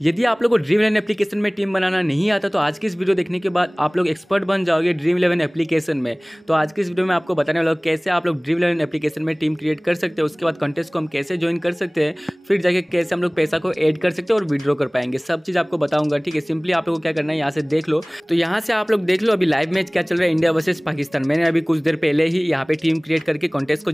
यदि आप लोग को ड्रीम इलेवन एप्लीकेशन में टीम बनाना नहीं आता तो आज की इस वीडियो देखने के बाद आप लोग एक्सपर्ट बन जाओगे ड्रीम इलेवन एप्लीकेशन में। तो आज की इस वीडियो में आपको बताने वाला कैसे आप लोग ड्रीम इलेवन एप्लीकेशन में टीम क्रिएट कर सकते हैं, उसके बाद कंटेस्ट को हम कैसे ज्वाइन कर सकते हैं, फिर जाके कैसे हम लोग पैसा को ऐड कर सकते हैं और विड्रॉ कर पाएँगे। सब चीज़ आपको बताऊँगा, ठीक है? सिंपली आप लोग को क्या करना है, यहाँ से देख लो। तो यहाँ से आप लोग देख लो, अभी लाइव मैच क्या चल रहा है इंडिया वर्सेज पाकिस्तान मैंने अभी कुछ देर पहले ही यहाँ पे टीम क्रिएट करके कॉन्टेस्ट को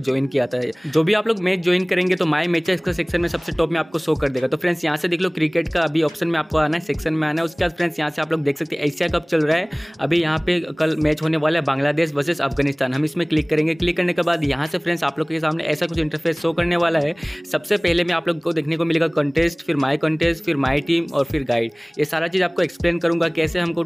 ज्वाइन किया था। जो भी आप लोग मैच ज्वाइन करेंगे तो माई मैचेस का सेक्शन में सबसे टॉप में आपको शो कर देगा। तो फ्रेंड्स यहाँ से देख लो क्रिकेट का अभी ऑप्शन में आपको आना है सेक्शन में आना है। उसके बाद फ्रेंड्स यहाँ से आप लोग देख सकते हैं एशिया कप चल रहा है। अभी यहाँ पे कल मैच होने वाला है बांग्लादेश वर्सेस अफ़गानिस्तान हम इसमें क्लिक करेंगे। क्लिक करने के बाद यहाँ से फ्रेंड्स आप लोग के सामने ऐसा कुछ इंटरफेस शो करने वाला है। सबसे पहले में आप लोग को देखने को मिलेगा कंटेस्ट फिर माई कंटेस्ट फिर माई टीम और फिर गाइड ये सारा चीज़ आपको एक्सप्लेन करूँगा कैसे हमको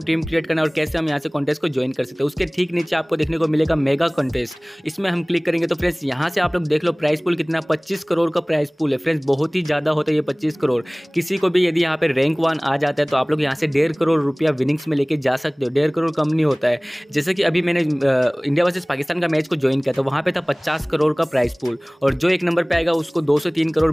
टीम क्रिएट करना और कैसे हम यहाँ से कॉन्टेस्ट को ज्वाइन कर सकते हैं। उसके ठीक नीचे आपको देखने को मिलेगा मेगा कॉन्टेस्ट इसमें हम क्लिक करेंगे तो फ्रेंड्स यहाँ से आप लोग देख लो प्राइस पुल कितना, पच्चीस करोड़ का प्राइस पुल है। फ्रेंड्स बहुत ही ज़्यादा होता है ये पच्चीस करोड़। किसी को भी यदि यहाँ पे रैंक वन आ जाता है तो आप लोग यहाँ से डेढ़ करोड़ रुपया विनिंग्स में लेके जा सकते हो डेढ़ करोड़ कम नहीं होता है जैसे कि अभी मैंने इंडिया वर्सेज पाकिस्तान का मैच को ज्वाइन किया था वहाँ पे था पचास करोड़ का प्राइस पूल और जो एक नंबर पर आएगा उसको दो से तीन करोड़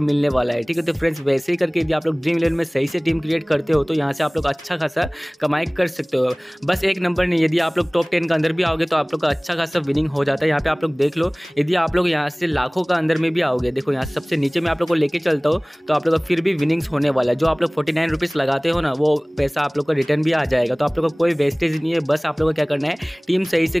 मिलने वाला है ठीक है तो फ्रेंड्स वैसे ही करके यदि आप लोग ड्रीम इलेवन में सही से टीम क्रिएट करते हो तो यहाँ से आप लोग अच्छा खासा कमाई कर सकते हो बस एक नंबर नहीं यदि आप लोग टॉप टेन का अंदर भी आओगे तो आप लोग का अच्छा खासा विनिंग हो जाता है यहाँ पे आप लोग देख लो यदि आप लोग यहाँ से लाखों का अंदर में भी आओगे देखो यहाँ सबसे नीचे में आप लोग को लेके चलता हो तो आप लोग का फिर भी विनिंग्स होने वाला है जो आप लोग फोर्टी नाइन रुपीज़ लगाते हो ना वो पैसा आप लोग का रिटर्न भी आ जाएगा तो आप लोग का कोई वेस्टेज नहीं है बस आप लोग को क्या करना है टीम सही से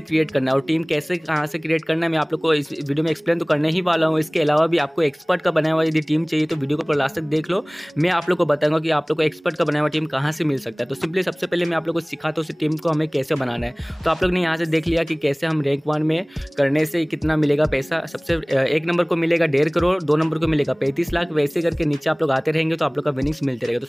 क्रिएट करना है और टीम कैसे कहाँ से क्रिएट करना है मैं आप लोग को इस वीडियो में एक्सप्लेन तो करने ही वाला हूँ इसके अलावा भी आपको एक्सपर्ट का बनाया हुआ यदि टीम चाहिए तो वीडियो को लास्ट तक देख लो मैं आप लोग को बताऊँगा कि आप लोग को एक्सपर्ट का बनाया हुआ टीम कहाँ से मिल सकता है तो सिंपली सबसे पहले मैं आप लोग को सिखाता हूँ उस टीम को हमें कैसे बनाना है तो आप लोग ने यहाँ से देख लिया कि कैसे हम रैंक वन में करने से कितना मिलेगा पैसा सबसे एक नंबर को मिलेगा डेढ़ करोड़ दो नंबर को मिलेगा पैंतीस लाख वैसे करके नीचे आप लोग आते रहेंगे तो आप लोग का विनिंग्स मिलते रहेगा तो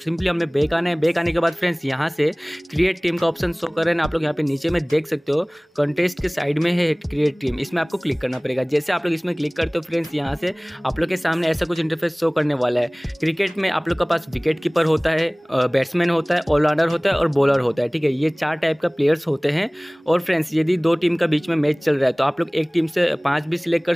सिंपली हमें बैक आना है। बैक आने के बाद फ्रेंड्स, यहाँ से क्रिएट टीम का ऑप्शन शो कर रहे हैं। आप लोग यहाँ पे नीचे में देख सकते हो कंटेस्ट के साइड में है क्रिएट टीम इसमें आपको क्लिक करना पड़ेगा। जैसे आप लोग इसमें क्लिक करते हो फ्रेंड्स, यहाँ से आप लोग के सामने ऐसा कुछ इंटरफेस शो करने वाला है। क्रिकेट में आप लोग के पास विकेट कीपर होता है बैट्समैन होता है ऑलराउंडर होता है और बॉलर होता है, ठीक है? ये चार टाइप का प्लेयर्स होते हैं। और फ्रेंड्स, यदि दो टीम का बीच में मैच चल रहा है तो आप लोग एक टीम से पाँच भी सिलेक्ट कर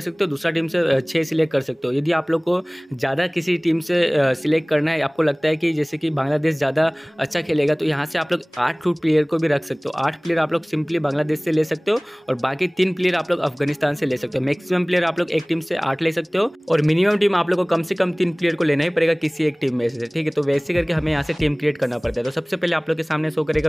सकते हो, दूसरा टीम से छः सिलेक्ट कर सकते हो। यदि आप लोग को ज़्यादा किसी टीम से सिलेक्ट करना है, आपको लगता है कि जैसे बांग्लादेश ज़्यादा अच्छा खेलेगा तो यहाँ से आप लोग आठ टू प्लेयर को भी रख सकते हो आठ प्लेयर आप लोग सिंपली बांग्लादेश से ले सकते हो और बाकी तीन प्लेयर आप लोग अफ़गानिस्तान से ले सकते हो मैक्सिमम प्लेयर आप लोग एक टीम से आठ ले सकते हो और मिनिमम टीम आप लोग को कम से कम तीन प्लेयर को लेना ही पड़ेगा किसी एक टीम में से ठीक है तो वैसे करके हमें यहाँ से टीम क्रिएट करना पड़ता है तो सबसे पहले आप लोग के सामने शो करेगा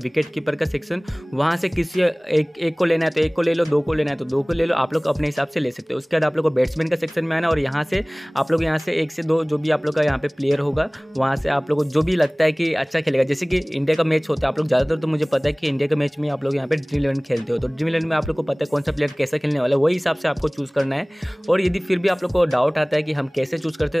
विकेट कीपर का सेक्शन वहाँ से किसी एक एक को लेना है तो एक को ले लो दो को लेना है तो दो को ले लो आप लोग अपने हिसाब से ले सकते हो उसके बाद आप लोग को बैट्समैन का सेक्शन में आना और यहाँ से आप लोग यहाँ से एक से दो जो भी आप लोग का यहाँ पे प्लेयर होगा वहाँ से आप लोग को जो भी लगता है कि अच्छा खेलेगा। जैसे कि इंडिया का मैच होता है, आप लोग ज़्यादातर तो मुझे पता है कि इंडिया का मैच में आप लोग यहाँ पे ड्रीम इलेवन खेलते हो। तो ड्रीम इलेवन में आप लोग को पता है कौन सा प्लेयर कैसा खेलने वाला है, वही हिसाब से आपको चूज़ करना है। और यदि फिर भी आप लोग को डाउट आता है कि हम कैसे चूज़ करते,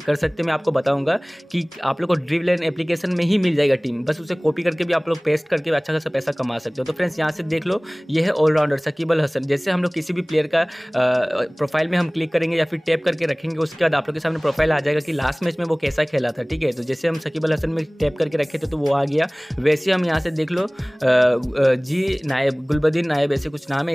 कर सकते मैं आपको बताऊँगा कि आप लोग को ड्रीम इलेवन एप्लीकेशन में ही मिल जाएगा टीम बस उसे कॉपी करके भी आप लोग पेस्ट करके अच्छा खासा पैसा कमा सकते हो। तो फ्रेंड्स यहाँ से देख लो ये है ऑलराउंडर सकीबल हसन जैसे हम लोग किसी भी प्लेयर का प्रोफ़ाइल में हम क्लिक करेंगे या फिर टैप करके रखेंगे, उसके बाद आप लोग के सामने प्रोफ़ाइल आ जाएगा कि लास्ट मैच में वो कैसा खेला था, ठीक है? तो जैसे हम सकीबल हसन में टैप करके रखे थे तो वो आ गया। वैसे हम यहाँ से देख लो जी नायब, गुलबदीन नायब ऐसे कुछ नाम है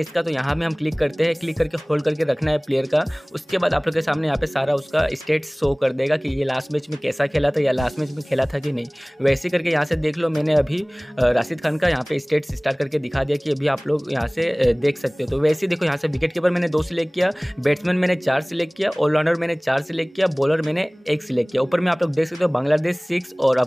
इसका तो यहाँ में हम क्लिक करते हैं क्लिक करके होल्ड करके रखना है प्लेयर का। उसके बाद आप लोग के सामने यहाँ पे सारा उसका स्टेट शो कर देगा कि ये लास्ट मैच में कैसा खेला था या लास्ट मैच में खेला था कि नहीं। वैसे करके यहाँ से देख लो, मैंने अभी राशिद खान का यहाँ पे स्टेट्स स्टार्ट करके दिखा दिया कि अभी आप लोग यहाँ से देख सकते हो। तो वैसे देखो यहाँ से विकेट कीपर मैंने दो सिलेक्ट किया बैट्समैन मैंने चार सिलेक्ट किया ऑलराउंडर मैंने चार सिलेक्ट किया बॉलर मैंने एक सिलेक्ट किया। ऊपर में आप लोग देख सकते हो, बांग्लादेश सिक्स और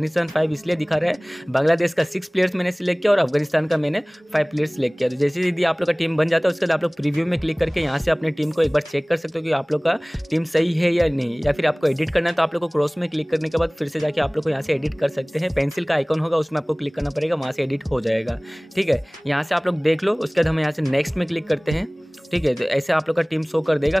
अफ़गानिस्तान फाइव इसलिए दिखा रहा है। बांग्लादेश का सिक्स प्लेयर्स मैंने सिलेक्ट किया और अफ़गानिस्तान का मैंने फाइव प्लेयर्स सिलेक्ट किया। तो जैसे यदि आप लोग का टीम बन जाता है, उसके बाद आप लोग प्रीव्यू में क्लिक करके यहाँ से अपनी टीम को एक बार चेक कर सकते हो कि आप लोग का टीम सही है या नहीं। या फिर आपको एडिट करना है तो आप लोग को क्रॉस में क्लिक करने के बाद फिर से जाके आप लोग को यहाँ से एडिट कर सकते हैं। पेंसिल का आइकन होगा, उसमें आपको क्लिक करना पड़ेगा, वहाँ से एडिट हो जाएगा। ठीक है? यहाँ से आप लोग देख लो, उसके बाद हम यहाँ से नेक्स्ट में क्लिक करते हैं। ठीक है तो ऐसे आप लोग का टीम शो कर देगा।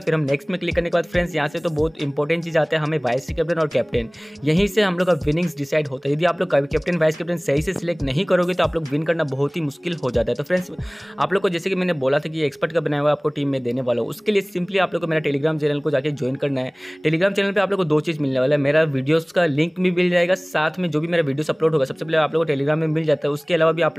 फिर हम नेक्स्ट में क्लिक करने के बाद फ्रेंड्स यहाँ से तो बहुत इंपॉर्टेंट चीज़ आते हैं, हमें वाइस कैप्टन और कैप्टन यहीं से हम लोग का विनिंग्स डिसाइड होता है। यदि आप लोग कैप्टन वाइस कैप्टन सही से सिलेक्ट नहीं करोगे तो आप लोग विन करना बहुत ही मुश्किल हो जाता है। तो फ्रेंड्स आप लोग को जैसे कि मैंने बोला था कि एक्सपर्ट का बनाया हुआ आपको टीम में देने वाला हूँ। उसके लिए सिंपली आप लोग को मेरा टेलीग्राम चैनल को जाकर ज्वाइन करना है। टेलीग्राम चैनल पर आप लोग को दो चीज़ मिलने वाला है। मेरा वीडियोज़ का लिंक भी मिल जाएगा, साथ में जो भी मेरा वीडियोस अपलोड होगा, सबसे पहले आप लोग को टेलीग्राम में मिल जाता है। उसके अलावा भी आप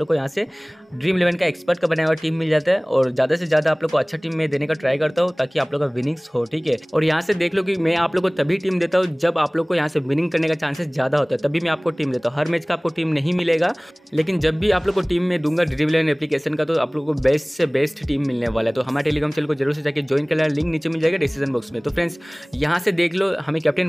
लोग को यहाँ से ड्रीम इलेवन का एक्सपर्ट का बनाया हुआ टीम मिल जाता है और ज़्यादा से ज़्यादा आप लोग को अच्छा अच्छा टीम मैं देने का ट्राई करता हूँ ताकि आप लोग का विनिंग्स हो, ठीक है? और यहाँ से देख लो कि मैं आप लोग को तभी टीम देता हूँ जब आप लोग को यहाँ से विनिंग करने का चांसेस ज़्यादा होता है, तभी मैं आपको टीम देता हूँ। हर मैच का आपको टीम नहीं मिलेगा, लेकिन जब भी आप लोग को टीम में दूँगा ड्रीम इलेवन एप्लीकेशन का तो आप लोग को बेस्ट से बेस्ट टीम मिलने वाला है। तो हमारे टेलीग्राम चैनल को ज़रूर से जाकर ज्वाइन कर लेना लिंक नीचे मिल जाएगा डिसीज़न बॉक्स में। तो फ्रेंड्स यहाँ से देख लो, हमें कैप्टन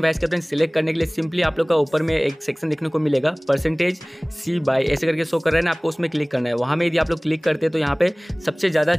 वाइस कैप्टन सिलेक्ट करने के लिए सिंपली आप लोग का ऊपर में एक सेक्शन देखने को मिलेगा परसेंटेज सी बाई ऐसे करके शो कर रहे हैं आपको उसमें क्लिक करना है। वहाँ में यदि आप लोग क्लिक करते हैं तो यहाँ पे सबसे ज़्यादा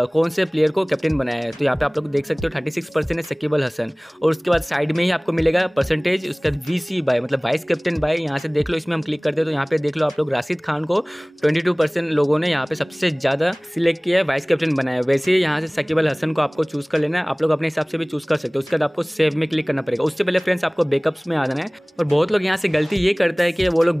कौन से प्लेयर को कैप्टन बनाया है। तो यहाँ पे आप लोग देख सकते हो थर्टी सिक्स परसेंट है सकीबल हसन और उसके बाद साइड में ही आपको मिलेगा परसेंटेज उसके बाद वी सी बाय मतलब वाइस कैप्टन बाय यहाँ से देख लो, इसमें हम क्लिक करते हैं तो यहाँ पे देख लो आप लोग राशिद खान को ट्वेंटी लोगों ने यहाँ पे सबसे ज़्यादा सिलेक्ट किया है वाइस कैप्टन बनाया है। वैसे ही यहाँ से सकीबल हसन को आपको चूज़ कर लेना है, आप लोग अपने हिसाब से भी चूज़ कर सकते हो। उसके बाद आपको सेव में क्लिक करना पड़ेगा। उससे पहले फ्रेंड्स आपको बैकअप्स में आ जाना है। और बहुत लोग यहाँ से गलती ये करता है कि वो लोग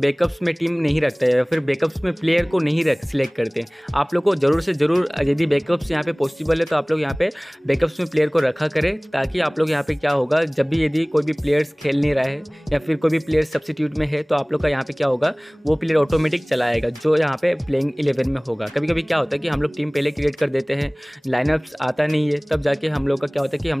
बैकअप्स में टीम नहीं रखते हैं फिर बैकअप्स में प्लेयर को नहीं सिलेक्ट करते आप लोग को ज़रूर से ज़रूर, यदि बैकअप्स यहाँ पे पॉसिबल है तो आप लोग यहाँ पे बैकअप्स में प्लेयर को रखा करें, ताकि आप लोग यहाँ पे क्या होगा, जब भी यदि कोई भी प्लेयर्स खेल नहीं रहा है, या फिर कोई भी प्लेयर सब्सिट्यूट में है तो आप लोग का यहाँ पे क्या होगा, वो प्लेयर ऑटोमेटिक चलाएगा, जो यहाँ पे प्लेइंग इलेवन में होगा। कभी कभी क्या होता है कि हम लोग टीम पहले क्रिएट कर देते हैं लाइनअप्स आता नहीं है, तब जाके हम लोग का क्या होता है कि हम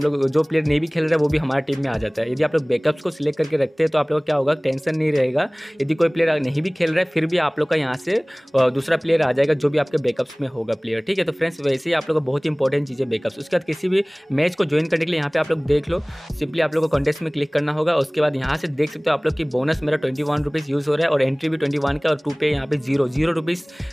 लोग जो प्लेयर नहीं भी खेल रहा है, वो भी हमारा टीम में आ जाता है। यदि आप लोग बैकअप्स को सिलेक्ट करके रखते हैं तो आप लोग क्या होगा टेंशन नहीं रहेगा। यदि कोई प्लेयर नहीं भी खेल रहा है, फिर भी आप लोग का यहाँ से दूसरा प्लेयर आ जाएगा, जो भी आपके बैकअप्स में होगा प्लेयर ठीक है? तो फ्रेंड्स वैसे ही आप लोग बहुत इंपॉर्टेंट चीज़ है बैकअप्स उसके बाद किसी भी मैच को ज्वाइन करने के लिए यहाँ पे आप लोग देख लो। सिंपली आप लोग को कॉन्टेस्ट में क्लिक करना होगा। उसके बाद यहाँ से देख सकते हो आप लोग की बोनस मेरा ट्वेंटी वन रुपीज़ यूज़ हो रहा है और एंट्री भी ट्वेंटी वन का और टू पे यहाँ पे ज़ीरो ज़ीरो रुपीज़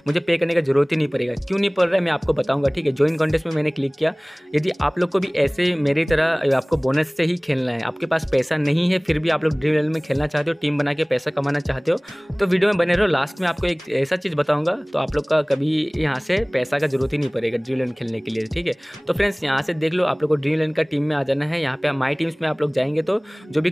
मुझे पे करने का ज़रूरत ही नहीं पड़ेगा। क्यों नहीं पड़ रहा है? मैं आपको बताऊँगा, ठीक है? ज्वाइन कॉन्टेस्ट में मैंने क्लिक किया। यदि आप लोग को भी ऐसे मेरी तरह आपको बोनस से ही खेलना है, आपके पास पैसा नहीं है, फिर भी आप लोग ड्रीम में खेलना चाहते हो टीम बना के पैसा कमाना चाहते हो तो वीडियो में बने रहो। लास्ट में आपको एक ऐसा चीज़ बताऊँगा तो आप लोग का कभी यहाँ से पैसा का ज़रूरत ही नहीं पड़ेगा ड्रीम खेलने के लिए, ठीक है? तो फ्रेंड्स, यहाँ से देख लो, आप लोग को ड्रीम इलेवन का टीम में आ जाना है। यहाँ पे माई टीम्स में आप लोग जाएँगे तो जो भी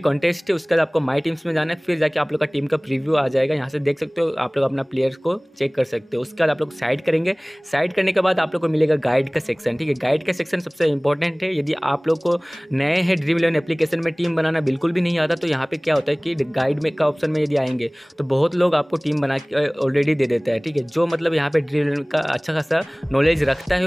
कॉन्टेस्ट है, उसके बाद आपको माई टीम्स में जाना है। फिर जाके आप लोग का टीम का प्रीव्यू आ जाएगा। यहाँ से देख सकते हो, आप लोग अपना प्लेयर्स को चेक कर सकते हो। उसके बाद आप लोग साइड करेंगे। साइड करने के बाद आप लोग को मिलेगा गाइड का सेक्शन ठीक है? गाइड का सेक्शन सबसे इंपॉर्टेंट है। यदि आप लोग को नए हैं ड्रीम इलेवन एप्लीकेशन में टीम बनाना बिल्कुल भी नहीं आता तो यहाँ पे क्या होता है कि गाइड में का ऑप्शन में यदि आएँगे तो बहुत लोग आपको टीम बना के ऑलरेडी दे देता है, ठीक है? जो मतलब यहाँ पे ड्रीम इलेवन का अच्छा खासा नॉलेज रखता है,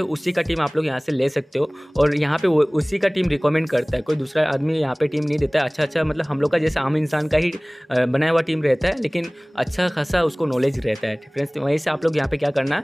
उसी का टीम आप लोग यहाँ से ले सकते हो। और यहाँ पे वो, उसी का टीम रिकमेंड करता है। कोई दूसरा आदमी यहाँ पे टीम नहीं देता। है अच्छा अच्छा मतलब हम लोग का जैसे आम इंसान का ही बनाया हुआ टीम रहता है, लेकिन अच्छा खासा उसको नॉलेज रहता है। फ्रेंड्स वहीं से आप लोग यहाँ पे क्या करना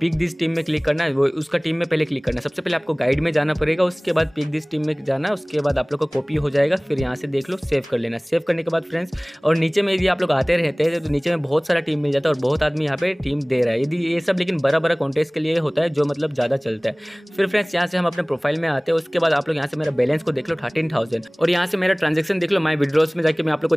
पिक दिस टीम में क्लिक करना है वो उसका टीम में पहले क्लिक करना। है सबसे पहले आपको गाइड में जाना पड़ेगा, उसके बाद पिक दिस टीम में जाना, उसके बाद आप लोग का कॉपी हो जाएगा, फिर यहाँ से देख लो सेव कर लेना। सेव करने के बाद फ्रेंड्स और नीचे में यदि आप लोग आते रहते हैं तो नीचे में बहुत सारा टीम मिल जाता है और बहुत आदमी यहाँ पे टीम दे रहा है। यदि ये सब लेकिन बड़ा बड़ा कॉन्टेस्ट के लिए होता है, जो मतलब ज़्यादा चलता है। फिर फ्रेंड्स यहाँ से हम अपने प्रोफ़ाइल में आते हैं, उसके बाद आप लोग यहाँ से मेरा बैलेंस को देख लो थर्टीन थाउज़ेंड और यहाँ से मेरा ट्रांजेक्शन देख लो माई विड्रोस में जाकर मैं आप लोग को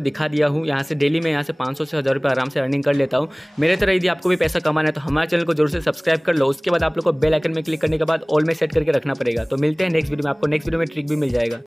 दिखा दिया हूँ। यहाँ से डेली में यहाँ से पाँच से हज़ार रुपये आराम से अर्निंग कर लेता हूँ। मेरे तरह यदि आपको भी पैसा कमाना है तो हमारे चैनल को ज़रूर से सब्सक्राइब कर लो। उसके बाद आप लोग को बेल आइकन में क्लिक करने के बाद ऑल में सेट करके रखना पड़ेगा। तो मिलते हैं नेक्स्ट वीडियो में, आपको नेक्स्ट वीडियो में ट्रिक भी मिल जाएगा।